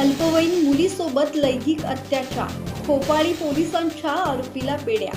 अल्पवयीन मुलीसोबत लैंगिक अत्याचार खोपाळी पोलिसांच्या आरोपीला बेड्या.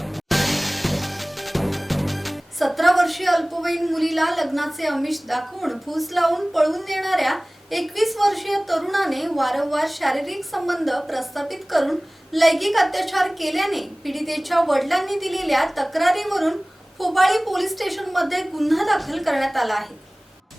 सतरा वर्षीय अल्पवयीन मुलीला लग्नाचे आमिष दाखवून फूस लावून पळून नेणाऱ्या एकवीस वर्षीय तरुणाने वारंवार शारीरिक संबंध प्रस्थापित करून लैंगिक अत्याचार केल्याने पीडितेच्या वडिलांनी दिलेल्या तक्रारीवरून फोपाळी पोलीस स्टेशनमध्ये गुन्हा दाखल करण्यात आला आहे.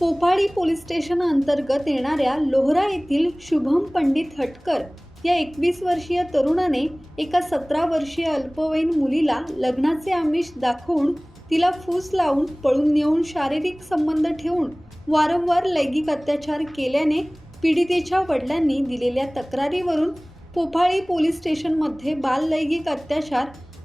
पोफाडी पोलीस स्टेशन अंतर्गत येणाऱ्या लोहरा येथील शुभम पंडित हटकर या एकवीस वर्षीय तरुणाने एका सतरा वर्षीय अल्पवयीन मुलीला लग्नाचे आमिष दाखवून तिला फूस लावून पळून नेऊन शारीरिक संबंध ठेवून वारंवार लैंगिक अत्याचार केल्याने पीडितेच्या वडिलांनी दिलेल्या तक्रारीवरून पोफाळी पोलीस स्टेशनमध्ये बाल लैंगिक अत्याचार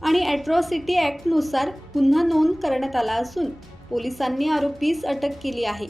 आणि ॲट्रॉसिटी ॲक्टनुसार गुन्हा नोंद करण्यात आला असून पोलिसांनी आरोपीस अटक केली आहे.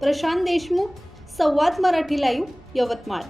प्रशांत देशमुख संवाद मराठी लाईव्ह यवतमाळ.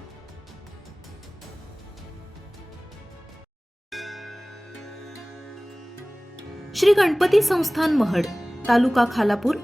श्री गणपती संस्थान महड तालुका खालापूर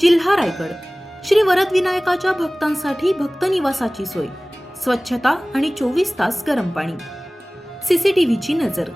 जिल्हा रायगड. श्री वरद विनायकाच्या भक्तांसाठी भक्त निवासाची सोय स्वच्छता आणि चोवीस तास गरम पाणी. सीसीटीव्हीची नजर.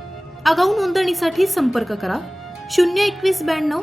आगाऊ नोंदणीसाठी संपर्क करा शून्य एकवीस ब्याण्णव